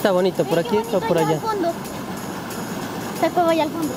está bonito, por aquí o por allá. Al fondo. Cueva allá al fondo.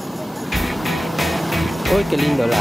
Uy, qué lindo la.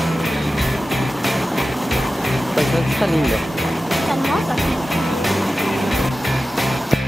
Pues está lindo. Está hermosa.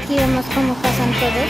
Aquí vemos cómo pasan todos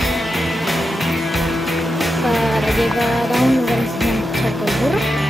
para llegar a un lugar que se llama Chaco Burro.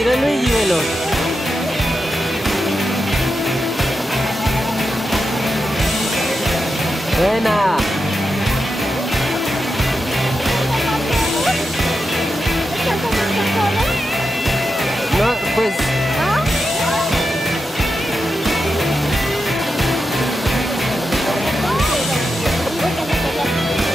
Tíralo y llévelo.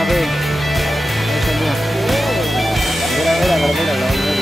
Ahí salió. Mira, mira, mira, mira, lo voy a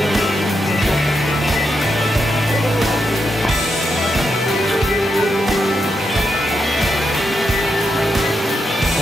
ver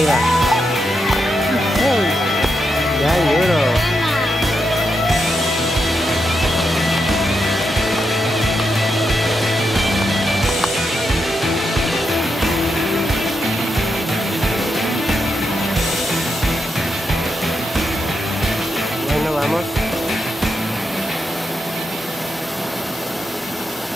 mira. Ya, bueno.